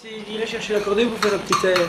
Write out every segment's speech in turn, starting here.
S'il irait chercher l'accordéon pour faire un petit air.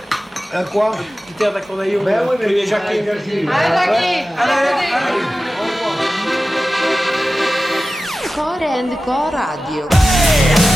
Un quoi Un petit air d'accordéon. Ben oui, mais les. Allez, Allez, allez. Core and Co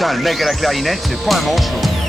Putain, le mec à la clarinette, c'est pas un manchot.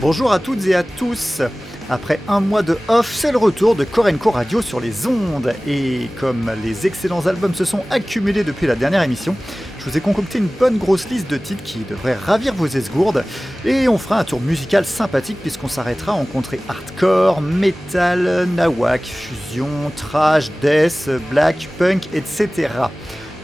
Bonjour à toutes et à tous. Après un mois de off, c'est le retour de Korenko Radio sur les ondes. Et comme les excellents albums se sont accumulés depuis la dernière émission, je vous ai concocté une bonne grosse liste de titres qui devraient ravir vos esgourdes. Et on fera un tour musical sympathique puisqu'on s'arrêtera à rencontrer hardcore, metal, nawak, fusion, trash, death, black, punk, etc.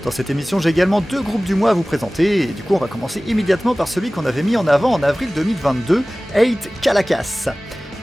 Dans cette émission, j'ai également deux groupes du mois à vous présenter, et du coup on va commencer immédiatement par celui qu'on avait mis en avant en avril 2022, 8 Calacas.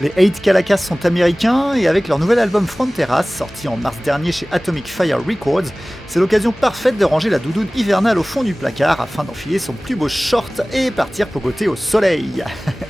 Les 8 Calacas sont américains, et avec leur nouvel album Fronteras, sorti en mars dernier chez Atomic Fire Records, c'est l'occasion parfaite de ranger la doudoune hivernale au fond du placard afin d'enfiler son plus beau short et partir pogoter au soleil.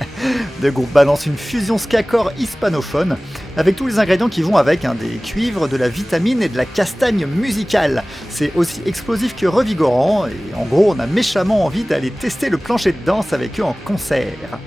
Le groupe balance une fusion ska-core hispanophone, avec tous les ingrédients qui vont avec, hein, des cuivres, de la vitamine et de la castagne musicale. C'est aussi explosif que revigorant, et en gros on a méchamment envie d'aller tester le plancher de danse avec eux en concert.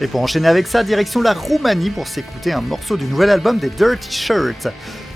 Et pour enchaîner avec ça, direction la Roumanie pour s'écouter un morceau du nouvel album des Dirty Shirts.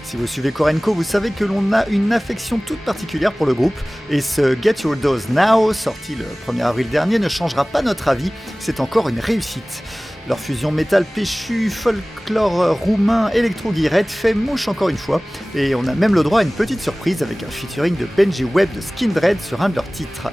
Si vous suivez Korenko, vous savez que l'on a une affection toute particulière pour le groupe, et ce Get Your Dose Now, sorti le 1er avril dernier, ne changera pas notre avis, c'est encore une réussite. Leur fusion métal péchu, folklore roumain, électro-guirette fait mouche encore une fois, et on a même le droit à une petite surprise avec un featuring de Benji Webb de Skindred sur un de leurs titres.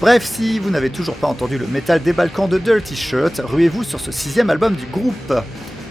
Bref, si vous n'avez toujours pas entendu le métal des de Dirty Shirt, ruez-vous sur ce sixième album du groupe.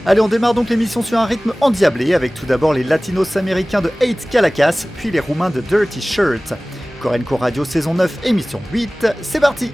Allez, on démarre donc l'émission sur un rythme endiablé, avec tout d'abord les latinos américains de 8 Calacas, puis les roumains de Dirty Shirt. Korenko Radio saison 9, émission 8, c'est parti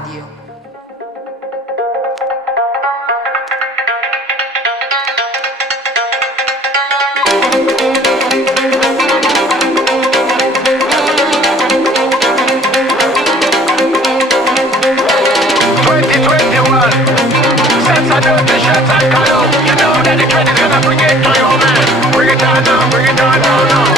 Radio.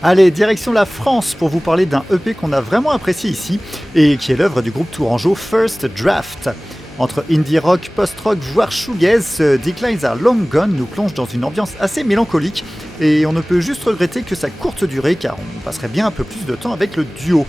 Allez, direction la France pour vous parler d'un EP qu'on a vraiment apprécié ici et qui est l'œuvre du groupe tourangeau First Draft. Entre indie rock, post-rock, voire shoegaze, Declines Are Long Gone nous plonge dans une ambiance assez mélancolique et on ne peut juste regretter que sa courte durée car on passerait bien un peu plus de temps avec le duo.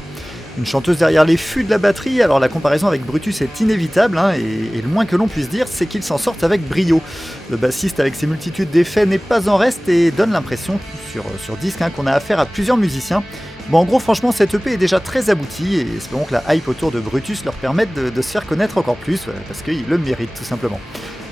Une chanteuse derrière les fûts de la batterie, alors la comparaison avec Brutus est inévitable, hein, et, le moins que l'on puisse dire, c'est qu'ils s'en sortent avec brio. Le bassiste, avec ses multitudes d'effets, n'est pas en reste et donne l'impression, sur, disque, hein, qu'on a affaire à plusieurs musiciens. Bon, en gros, franchement, cette EP est déjà très aboutie, et espérons que la hype autour de Brutus leur permette de, se faire connaître encore plus, ouais, parce qu'il le mérite tout simplement.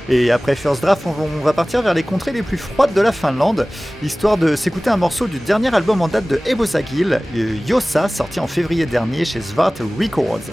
Et après First Draft, on, va partir vers les contrées les plus froides de la Finlande, histoire de s'écouter un morceau du dernier album en date de Ebosagil, euh, Yossa, sorti en février dernier chez Svart Records.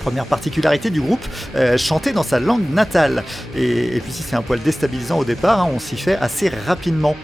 Première particularité du groupe, euh, chanter dans sa langue natale. Et, et puis si c'est un poil déstabilisant au départ, hein, on s'y fait assez rapidement.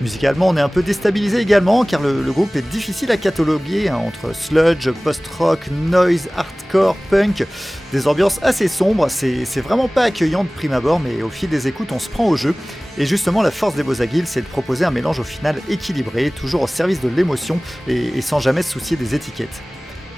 Musicalement, on est un peu déstabilisé également car le, groupe est difficile à cataloguer hein, entre sludge, post-rock, noise, hardcore, punk, des ambiances assez sombres. C'est vraiment pas accueillant de prime abord, mais au fil des écoutes, on se prend au jeu. Et justement, la force des Beaux c'est de proposer un mélange au final équilibré, toujours au service de l'émotion et, et sans jamais se soucier des étiquettes.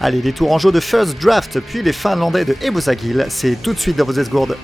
Allez, les tourangeaux de First Draft, puis les Finlandais de Ebosagil, c'est tout de suite dans vos esgourdes.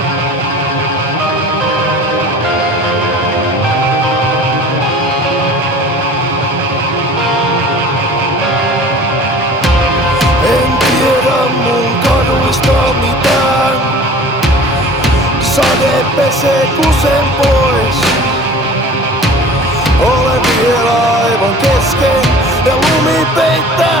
peita.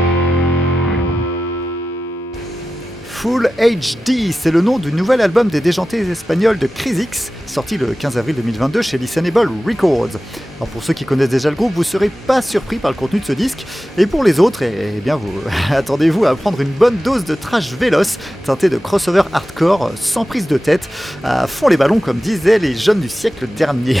Full HD, c'est le nom du nouvel album des déjantés espagnols de Crisix, sorti le 15 avril 2022 chez Listenable Records. Alors pour ceux qui connaissent déjà le groupe, vous serez pas surpris par le contenu de ce disque, et pour les autres, eh, eh bien vous attendez-vous à prendre une bonne dose de trash véloce, teinté de crossover hardcore, sans prise de tête, à fond les ballons comme disaient les jeunes du siècle dernier.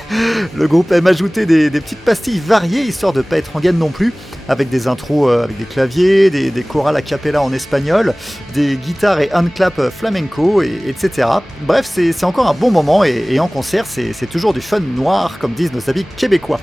le groupe aime ajouter des, des petites pastilles variées, histoire de pas être en gaine non plus, avec des intros euh, avec des claviers, des, des chorales a cappella en espagnol, des guitares et handclap euh, flamenco, et, etc. Bref, c'est encore un bon moment et, en concert, c'est c'est toujours du fun noir, comme disent nos amis québécois.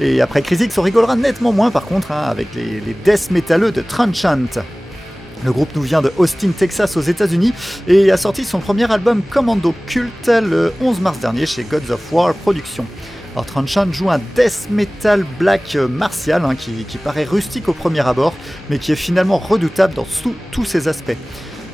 Et après Crisix, on rigolera nettement moins par contre hein, avec les, les death métalleux de Tranchant. Le groupe nous vient de Austin, Texas, aux États-Unis et a sorti son premier album Commando Cult le 11 mars dernier chez Gods of War Productions. Alors Tranchant joue un death metal black martial hein, qui, paraît rustique au premier abord, mais qui est finalement redoutable dans tous ses aspects.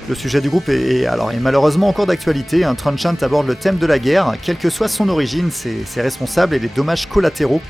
Le sujet du groupe est, alors, est malheureusement encore d'actualité. Un Tranchant aborde le thème de la guerre, quelle que soit son origine, ses, responsables et les dommages collatéraux.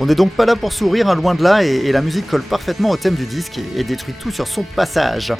On n'est donc pas là pour sourire, hein, loin de là, et, la musique colle parfaitement au thème du disque et, détruit tout sur son passage.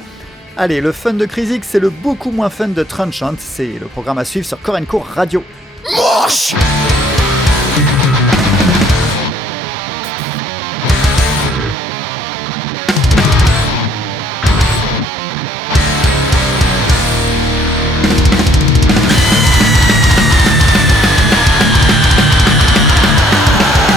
Allez, le fun de Crisix, c'est le beaucoup moins fun de Tranchant, c'est le programme à suivre sur Corenco Radio.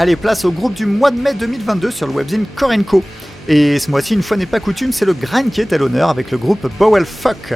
Allez, place au groupe du mois de mai 2022 sur le webzine Korenko. Et ce mois-ci, une fois n'est pas coutume, c'est le grind qui est à l'honneur avec le groupe Bowel Fuck.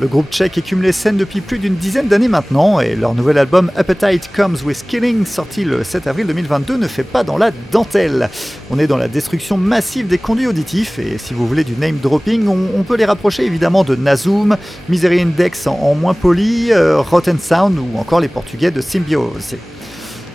Le groupe tchèque écume les scènes depuis plus d'une dizaine d'années maintenant, et leur nouvel album Appetite Comes with Killing, sorti le 7 avril 2022, ne fait pas dans la dentelle. On est dans la destruction massive des conduits auditifs, et si vous voulez du name dropping, on, peut les rapprocher évidemment de Nazum, Misery Index en, en moins poli, euh, Rotten Sound ou encore les portugais de Symbiose.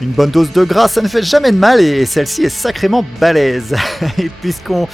Une bonne dose de gras, ça ne fait jamais de mal et celle-ci est sacrément balèze. Et puisqu'on,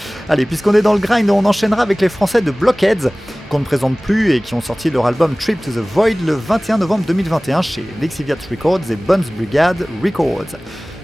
puisqu'on est dans le grind, on enchaînera avec les Français de Blockheads qu'on ne présente plus et qui ont sorti leur album Trip to the Void le 21 novembre 2021 chez Lexiviat Records et Bones Brigade Records.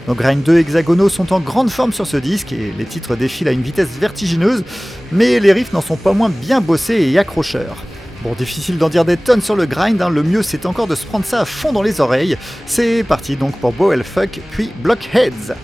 Nos grind 2 hexagonaux sont en grande forme sur ce disque et les titres défilent à une vitesse vertigineuse, mais les riffs n'en sont pas moins bien bossés et accrocheurs. Bon, difficile d'en dire des tonnes sur le grind, hein, le mieux c'est encore de se prendre ça à fond dans les oreilles. C'est parti donc pour Bo Fuck, puis Blockheads.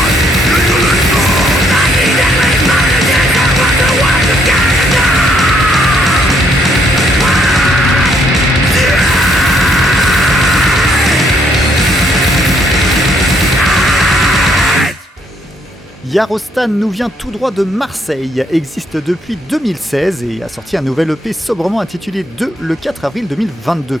Yarostan nous vient tout droit de Marseille, existe depuis 2016 et a sorti un nouvel EP sobrement intitulé 2 le 4 avril 2022.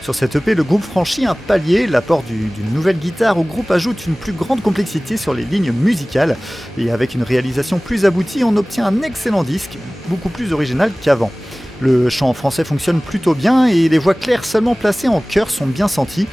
Sur cet EP, le groupe franchit un palier, l'apport du- d'une nouvelle guitare au groupe ajoute une plus grande complexité sur les lignes musicales, et avec une réalisation plus aboutie, on obtient un excellent disque, beaucoup plus original qu'avant. Le chant français fonctionne plutôt bien et les voix claires seulement placées en chœur sont bien senties.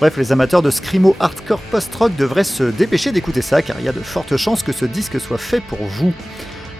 Bref, les amateurs de screamo hardcore post-rock devraient se dépêcher d'écouter ça car il y a de fortes chances que ce disque soit fait pour vous.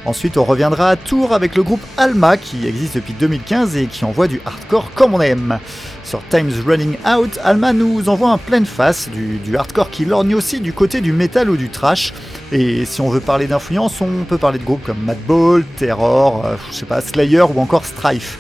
Ensuite, on reviendra à Tours avec le groupe Alma qui existe depuis 2015 et qui envoie du hardcore comme on aime. Sur Times Running Out, Alma nous envoie en pleine face du, du hardcore qui lorgne aussi du côté du metal ou du trash. Et si on veut parler d'influence, on peut parler de groupes comme Madball, Terror, euh, je sais pas, Slayer ou encore Strife.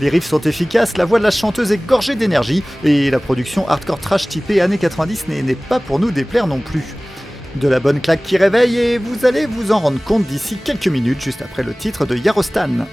Les riffs sont efficaces, la voix de la chanteuse est gorgée d'énergie et la production hardcore trash typée années 90 n'est pas pour nous déplaire non plus. De la bonne claque qui réveille et vous allez vous en rendre compte d'ici quelques minutes juste après le titre de Yarostan.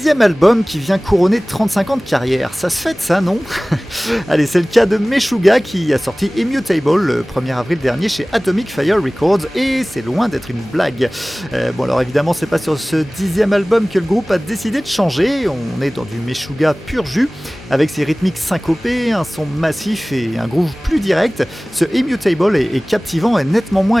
Album qui vient couronner 35 ans de carrière. Ça se fait ça, non Allez, c'est le cas de Meshuga qui a sorti Immutable le 1er avril dernier chez Atomic Fire Records et c'est loin d'être une blague. Euh, bon alors évidemment c'est pas sur ce dixième album que le groupe a décidé de changer, on est dans du Meshuga pur jus, avec ses rythmiques syncopées, un son massif et un groove plus direct. Ce Immutable est captivant et nettement moins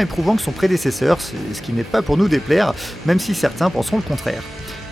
éprouvant que son prédécesseur, ce qui n'est pas pour nous déplaire, même si certains penseront le contraire.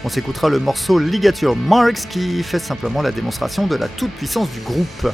On s'écoutera le morceau Ligature Marks qui fait simplement la démonstration de la toute-puissance du groupe.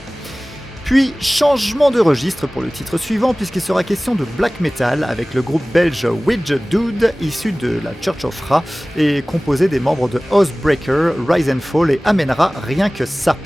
Puis, changement de registre pour le titre suivant, puisqu'il sera question de black metal avec le groupe belge Widge Dude, issu de la Church of Ra, et composé des membres de Oathbreaker, Rise and Fall et Amenra, rien que ça.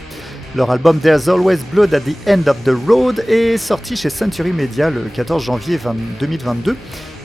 Leur album There's Always Blood at the End of the Road est sorti chez Century Media le 14 janvier 2022.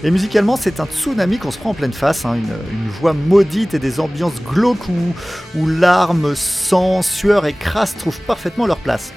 Et musicalement, c'est un tsunami qu'on se prend en pleine face, hein, une, voix maudite et des ambiances glauques où, où larmes, sang, sueur et crasse trouvent parfaitement leur place.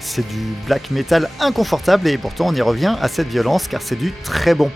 C'est du black metal inconfortable et pourtant on y revient à cette violence car c'est du très bon.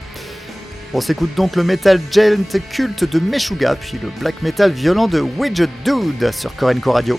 On s'écoute donc le metal gent culte de Meshuga, puis le black metal violent de Widget Dude sur Korenko Radio.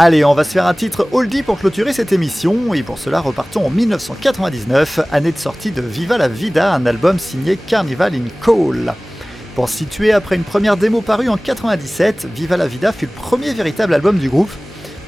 Allez, on va se faire un titre oldie pour clôturer cette émission, et pour cela repartons en 1999, année de sortie de Viva la Vida, un album signé Carnival in Call. Pour situer après une première démo parue en 97, Viva la Vida fut le premier véritable album du groupe,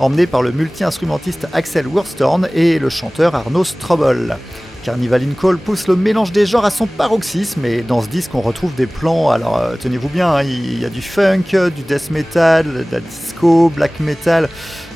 emmené par le multi-instrumentiste Axel Wurstorn et le chanteur Arnaud Strobel. Carnival in Call pousse le mélange des genres à son paroxysme et dans ce disque on retrouve des plans, alors euh, tenez-vous bien, hein, il y a du funk, du death metal, de la disco, black metal,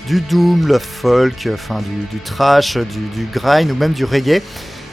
du doom, le folk, enfin du, trash, du, du grind ou même du reggae.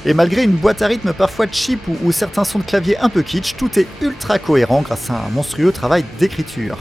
Et malgré une boîte à rythme parfois cheap ou, ou certains sons de clavier un peu kitsch, tout est ultra cohérent grâce à un monstrueux travail d'écriture.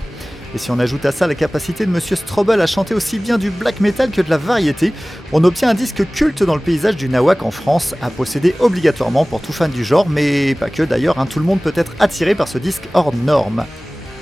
Et si on ajoute à ça la capacité de Monsieur Strobel à chanter aussi bien du black metal que de la variété, on obtient un disque culte dans le paysage du nawak en France, à posséder obligatoirement pour tout fan du genre, mais pas que d'ailleurs, hein, tout le monde peut être attiré par ce disque hors norme.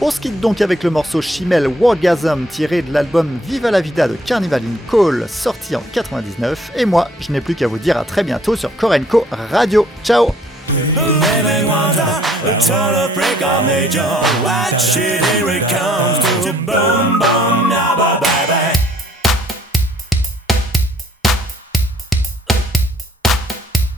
On se quitte donc avec le morceau Chimel Wargasm tiré de l'album Viva la Vida de Carnival in Call sorti en 99 et moi je n'ai plus qu'à vous dire à très bientôt sur Korenko Radio. Ciao Living wonder, a total freak of nature. Watch it, here it comes to boom boom na ba ba.